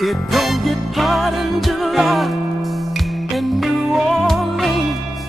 It don't get hot in July in New Orleans.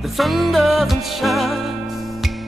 The sun doesn't shine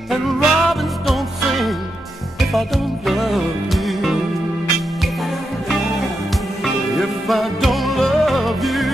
and robins don't sing if I don't love you. If I don't love you.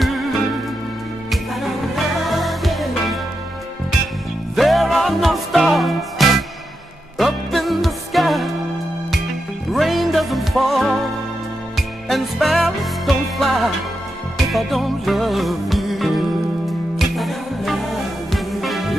If I don't love you. There are no stars and sparrows don't fly if I don't love you.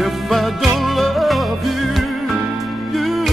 If I don't love you. You.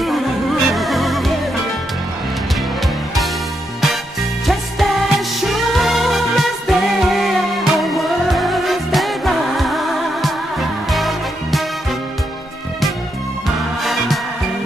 Just as sure as there are words that my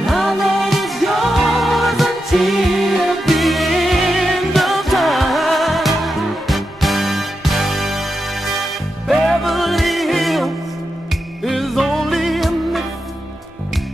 love is yours until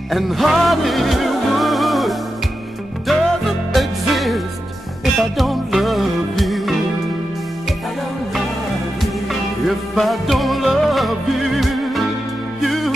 and Hollywood doesn't exist if I don't love you. If I don't love you. If I don't love you. you.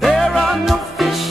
There are no fish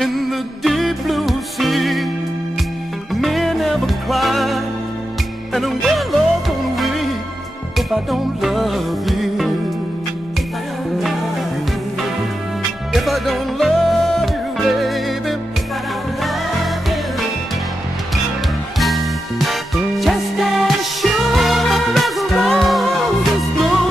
in the deep blue sea. Men never cry, and a willow don't weep if I don't love you.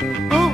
Ooh.